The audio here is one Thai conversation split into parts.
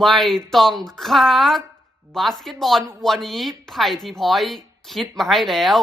ไม่ต้องคัดบาสเกตบอลวันนี้ไผ่ทีพอยต์คิดมาให้แล้ว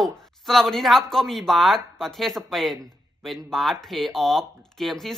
สำหรับวันนี้นะครับก็มีบาสประเทศสเปน เป็นบาสเพย์ออฟเกมที่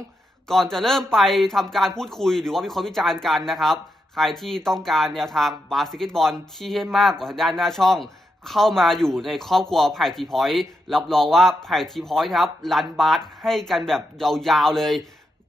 2 ก่อนจะเริ่มไปทำการพูดคุยหรือว่ามีคนวิจารณ์กันนะครับ ใครที่ต้องการแนวทางบาสเกตบอลที่ให้มากกว่าทางด้านหน้าช่อง เข้ามาอยู่ในครอบครัวไผ่ทีพอยต์รับรองว่าไผ่ทีพอยต์นะครับรันบาสให้กันแบบยาวๆเลย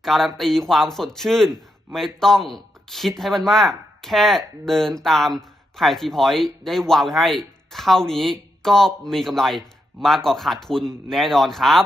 การันตีความสดชื่น ไม่ต้องคิดให้มันมาก แค่เดินตามไผ่ทีพอยต์ได้วางไว้ให้ เท่านี้ก็มีกำไรมากกว่าขาดทุนแน่นอนครับ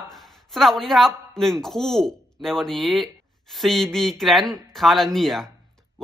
สำหรับวันนี้นะครับ 1 คู่ในวันนี้ CB Grand c a r a n i a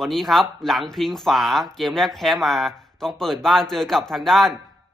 วันนี้ครับหลังพิงฝาเกมแรกแพ้มา ต้องเปิดบ้านเจอกับทางด้าน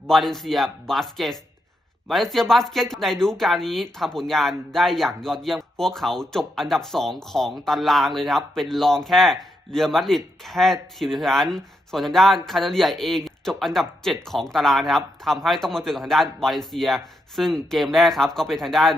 บาเลนเซียบาสเกต มาเลเซียบาสเกตในฤดูกาลนี้ทำผลงานได้อย่างยอดเยี่ยม พวกเขาจบอันดับ 2 ของตารางเลยนะครับ เป็นรองแค่เรียมาดริดแค่ทีมเดียวเท่านั้น ส่วนทางด้านคานาเลียเองจบอันดับ 7 ของตารางนะครับทำให้ต้องมาเจอกับทางด้านบาเลเซีย ซึ่งเกมแรกครับก็เป็นทางด้าน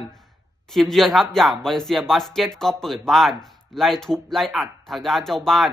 ทีมเยือนครับ อย่างบาเลเซียบาสเกตก็เปิดบ้าน ไล่ทุบไล่อัดทางด้านเจ้าบ้าน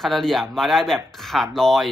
คานาเลียมาได้แบบขาดลอย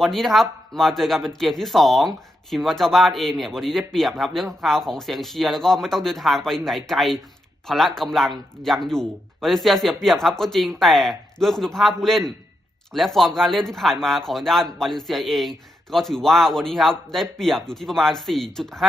วันนี้นะครับมาเจอกันเป็นเกมที่ 2 ทีมว่าเจ้าบ้านเองเนี่ยวันนี้ได้เปรียบครับเรื่องราวของเสียงเชียร์แล้วก็ไม่ต้องเดินทางไปไหนไกลพละกำลังยังอยู่มาเลเซียเสียเปรียบครับก็จริงแต่ด้วยคุณภาพผู้เล่น และฟอร์มการเล่นที่ผ่านมาของทางด้านมาเลเซียเอง ก็ถือว่าวันนี้ครับได้เปรียบอยู่ที่ประมาณ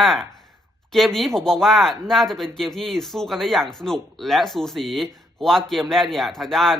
4.5 เกมนี้ผมบอกว่าน่าจะเป็นเกมที่สู้กันได้อย่างสนุกและสูสี เพราะว่าเกมแรกเนี่ยทางด้าน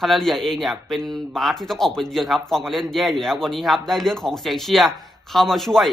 คานาเลียเองเนี่ยเป็นบาสที่ต้องออกเป็นเยือนครับฟอร์มการเล่นแย่อยู่แล้ววันนี้ครับได้เรื่องของเสียงเชียร์เข้ามาช่วย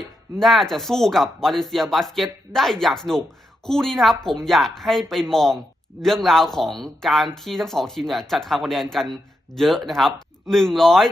น่าจะสู้กับบาเลเซียบาสเกตได้อย่างสนุก คู่นี้นะครับผมอยากให้ไปมองเรื่องราวของการที่ทั้งสองทีมเนี่ยจัดทำคะแนนกันเยอะนะครับ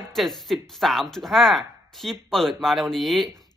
173.5 ที่เปิดมาในวันนี้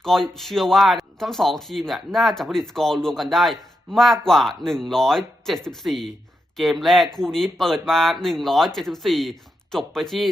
ก็เชื่อว่าทั้งสองทีมเนี่ยน่าจะผลิตสกอร์รวมกันได้มากกว่า 174 เกมแรกคู่นี้เปิดมา 174 จบไปที่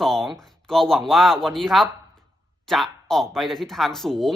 172 ก็หวังว่าวันนี้ครับ จะออกไปในทิศทางสูง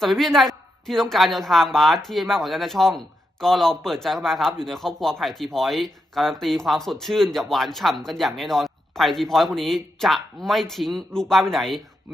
สำหรับพี่ท่านใดที่ต้องการแนวทางบาสที่มากกว่านั้นในช่อง ก็ลองเปิดใจเข้ามาครับ อยู่ในครอบครัวไผ่ทีพอยต์การันตีความสดชื่นจะหวานฉ่ำกันอย่างแน่นอนไผ่ทีพอยต์คนนี้จะไม่ทิ้งลูกบ้านไปไหน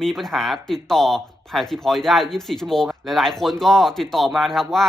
มีปัญหาติดต่อไผ่ทีพอยต์ได้ 24 ชั่วโมง หลายๆ คนก็ติดต่อมานะครับว่า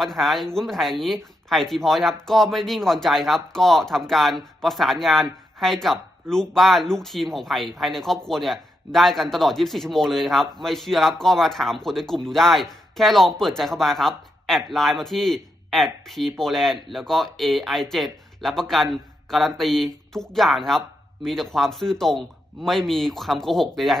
ปัญหาอย่างงู้นปัญหาอย่างนี้ไผ่ทีพอยต์ครับก็ไม่นิ่งนอนใจครับ ก็ทำการประสานงานให้กับลูกบ้านลูกทีมของไผ่ภายในครอบครัวเนี่ย ได้กันตลอด 24 ชั่วโมงเลยนะครับ ไม่เชื่อครับก็มาถามคนในกลุ่มดูได้ แค่ลองเปิดใจเข้ามาครับ แอดไลน์มาที่แอดพีโปแลนด์แล้วก็ AI7 รับประกันการันตีทุกอย่างครับ มีแต่ความซื่อตรงไม่มีคำโกหกใดๆ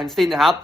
ทั้งสิ้นนะครับ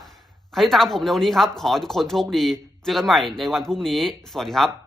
ใครที่ตามผมในวันนี้ครับ ขอทุกคนโชคดี เจอกันใหม่ในวันพรุ่งนี้ สวัสดีครับ